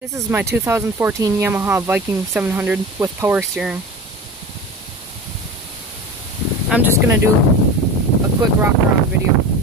This is my 2014 Yamaha Viking 700 with power steering. I'm just gonna do a quick rock around video.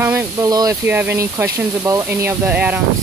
Comment below if you have any questions about any of the add-ons.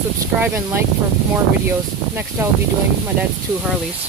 Subscribe and like for more videos. Next I'll be doing my dad's two Harleys.